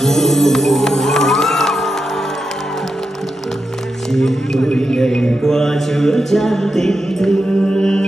chín mươi ngày qua chứa chan tình thương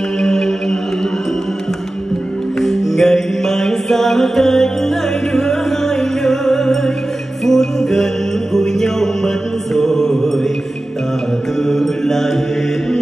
ngày mai xa cách hai đứa hai nơi phút gần vui nhau mất rồi ta từ lại hết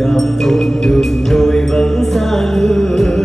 gặp tôi đường rồi vẫn xa người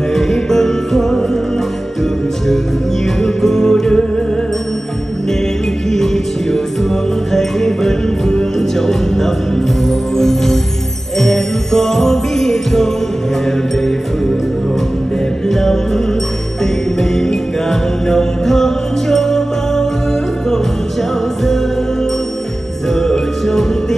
hãy bâng khuâng, tưởng chừng như cô đơn. Nên khi chiều xuống, thấy vẫn vương trong tâm hồn.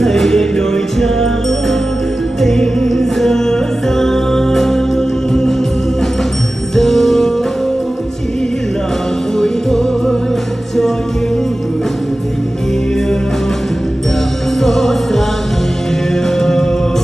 thay đổi trắng tình dở dang dẫu chỉ là vui thôi cho những người tình yêu đã xa nhiều.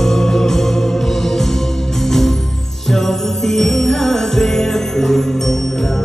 Trong tiếng hát về cùng lòng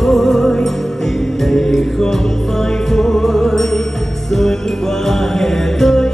tôi tình này không phải vui xuân qua hè tới.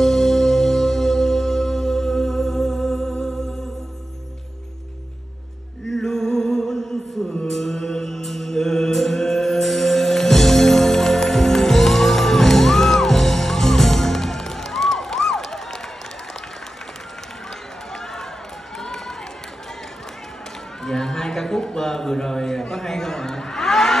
hai ca khúc ờ, vừa rồi có hay không ạ? À?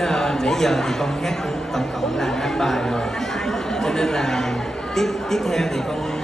À, nãy giờ thì con hát cũng tổng cộng là năm bài rồi cho nên là tiếp tiếp theo thì con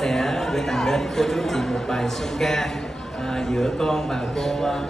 sẽ gửi tặng đến cô chú chị một bài song ca à, giữa con và cô uh,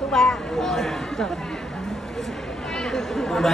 cô ba cô ba 不是呗